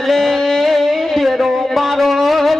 ઢોલે ડેરો મારો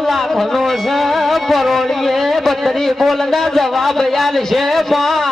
લાખનો છે, પરોળીએ બત્રી બોલના જવાબ યાર છે માં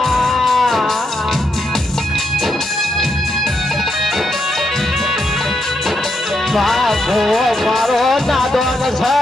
બાપો, મારો નાદોન છે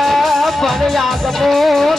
પણ યાદમો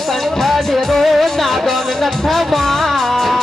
કંઠ ડેરો નાદોન નથમાં.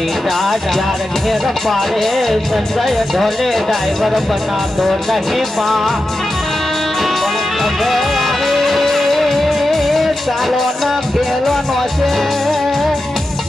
ના ચાર ઘેર પાડે સંજય ઢોલે ડ્રાઈવર બનાતો નહીં માં ચાલો ના પેલો નો છે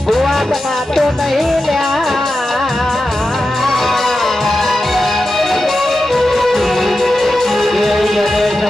ભુવા બનાતો નહીં લ્યા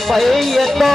પૈયે તો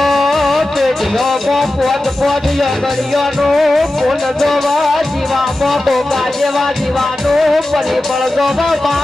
પેઢીઓ મો પોત પોઢિયો ગળિયોનો ફૂલ જોવા બોગા જેવા જીવાનું પરિબળ મારી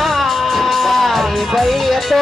ભાઈ તો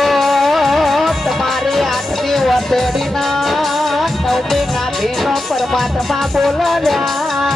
તમારી આઠમી વસેડીના નવમી નાભીનો પરમાત્મા બોલ્યા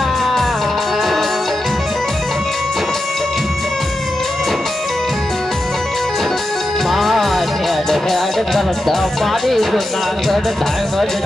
હેડ કરતા મારી જુનાગઢ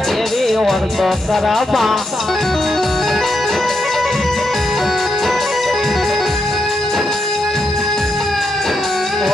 જેવી ઓળખો કરામાં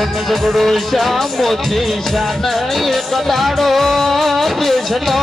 જગડું શ્યામ મોતી શાન દેશનો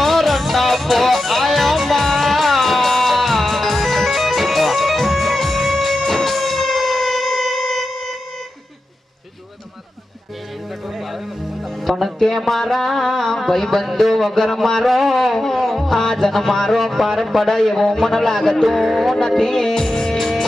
પણ તે મારા ભાઈ બંધુ વગર મારો આ જન મારો પાર પડે એવો મને લાગતું નથી.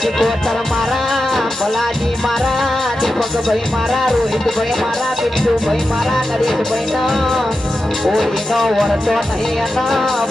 સિકોતર મારા, ભલાજી મારા, દીપક ભાઈ મારા, રોહિત ભાઈ મારા બિટ્ટુ ભાઈ મારા, નરેશ ભાઈ ના. ઓળીનો વળતો નહીં અને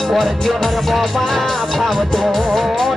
ફોર્ચ્યુનર મોમાં ફાવતો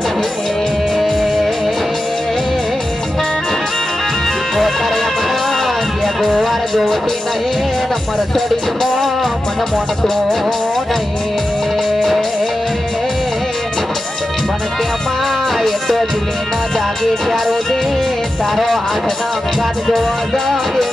નહીં. પોતારે અમના જે ગોવાર જોતી નહીં નંબર ચડી મો મન મોનતો નહીં. તેમાં એ ત્યારો દે, તારો હાથ ના જોવા જાગે.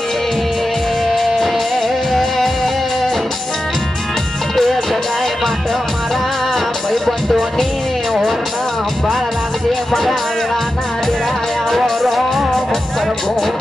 એ સદાય માટે મારા ભાઈબંધોની સંભાળ રાખજે, મારા વેળાના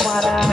મારા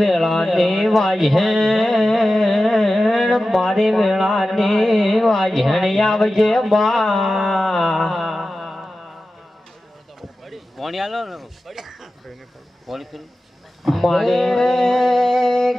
વેળાની વાજહેણ મારી વેળાની વાજહેણ આવજે બા. ને મારે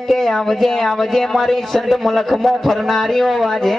કે આવજે આવજે મારી સંત મલખમો ફરનારીઓ વાજે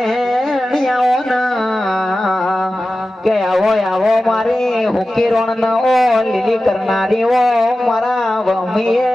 ના. કે આવો આવો મારી હુકી રોણ ઓ લીલી કરનારીઓ મારા વમીએ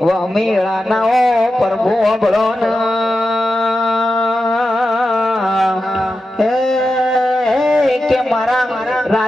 વમીળા ઓ પ્રભુ અબળો ના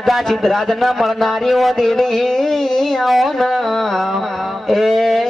રાજા સિદ્ધરાજ ના મળનારીઓ દેવી એ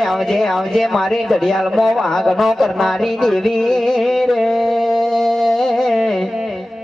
આવજે આવજે, મારી ઘડિયાળમાં વાઘનો કરનારી દેવી રે.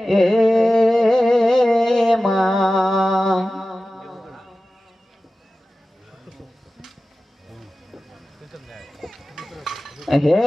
એ હે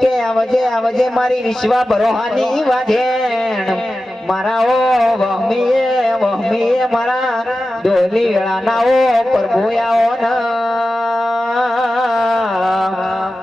કે આવજે આવજે, મારી વિશ્વા બરોહાની વાજેણ. મારા ઓ વહમીએ વહમીએ મારા ડોલી ના ઓ પ્રભુ આવો ના.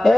હે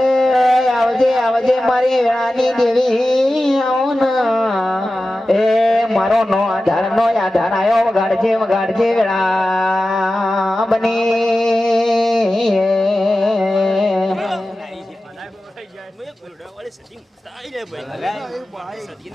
આવજે આવજે મારી વેળાની દેવી આવો ના. એ મારો નો આધાર નો આધાર આયો વગાડજે વગાડજે વેળા બની.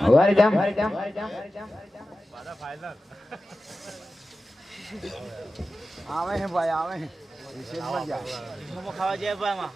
વેલકમ આવે હે ભાઈ આવે હે. વિશેષમાં જાય ખાવા જાય ભાઈ માં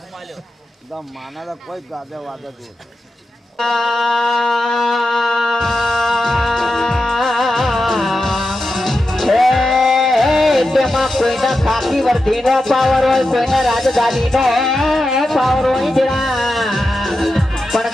હું માલ્યો તો માના તો કોઈ ગાદે વાદે દૂર. એ તેમાં કોઈના ખાકી વર્ધીનો પાવર હોય કોઈના રાજધાનીનો પાવર હોય જરા.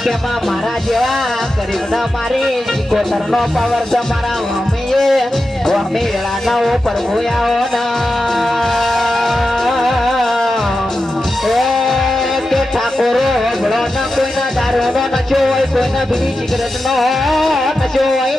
કે માં મારા જેવા ગરીબ ના મારી સિકોતર નો પાવર છે મારા મમ્મીએ. મમ્મી વેળા ના ઓ પ્રભુ આવો ના કે ઠાકોરો, ભળો ના, કોઈના દારૂ નો હોય, કોઈના બીડી સિગરેટ નો નશો હોય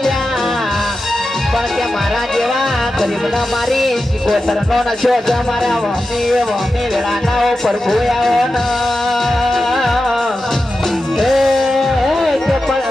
પણ કે મારા જેવા ગરીબ ના મારી સિકોતર નો નશો છે મારા મમ્મી મમ્મી વેળા ના પ્રભુ આવો ના.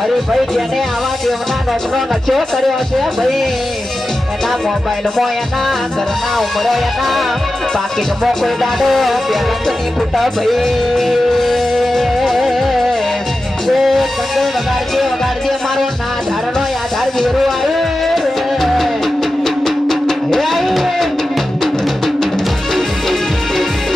હરિભાઈ જેને આવા દેવના નોમનો નશો કર્યો છે ભાઈ એના મોબાઈલમાં એના ઘરના ઉમરો એના પાકીટમાં કોઈ ભાઈ વગાડજે વગાડજે મારો ના ધારનો આધાર વેરો આવ્યો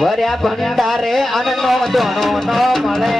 ભર્યા ભંડારે અનનો ધણો ન મળે.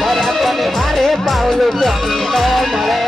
ભર્યા પનિહારે પાવલું પાણી ન મળે.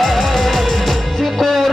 સિકુર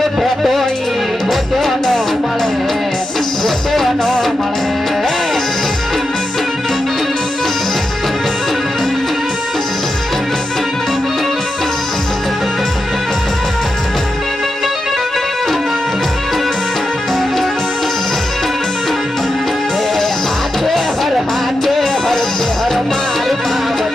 ઈ ગોટો ન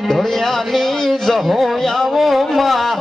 ધોળિયાની જહો આવો માં.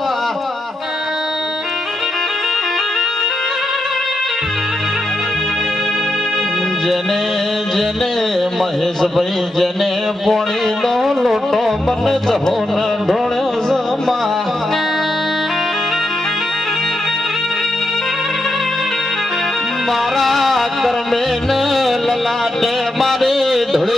જેને, જને મહેશભાઈ જને પોણી નો લોટો મને જહો ને ઢોળ્યો.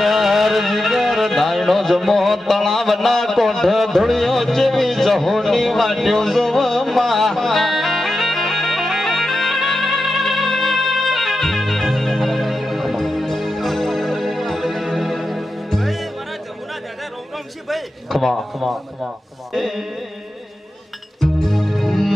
જીગર જીગર ડાયણો જમો તળાવના કોઠ ધોળિયો જેવી જહોની વાટ્યો જોવામાં. ખમા ખમા ખમા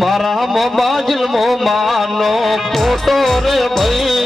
મારા મોબાઈલ મો માનો ફોટો રે ભાઈ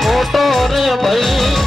ફોટો રે ભાઈ.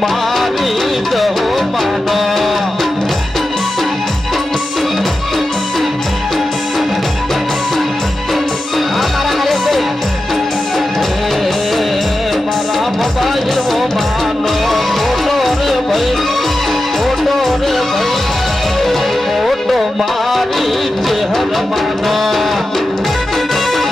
ફોટો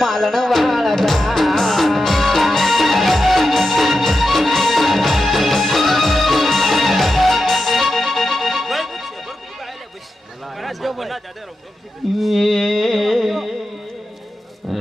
માલણ વાળા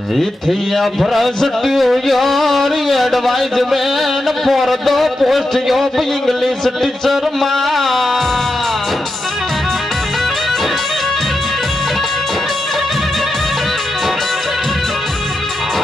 Vithia Prasatyu your advisement for the post of English teacher ma.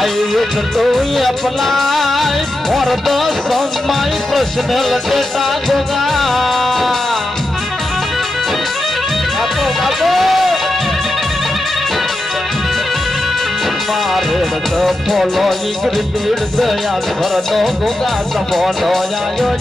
do you apply for those of my personal data goga? Kapo, kapo. Married the following repeat the yard for no goga, the one on your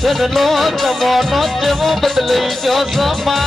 સનનો જમાનો જેવો બદલાઈ ગયો સમા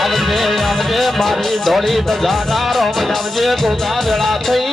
આવજે આવજે, મારી ધોળી ધજારા રોમ આવજે ગોગા વેળા થઈ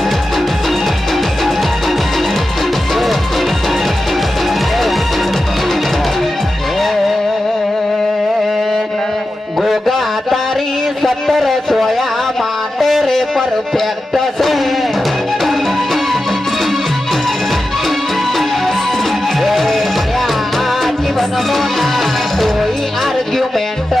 જીવનનો ના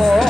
more. Oh.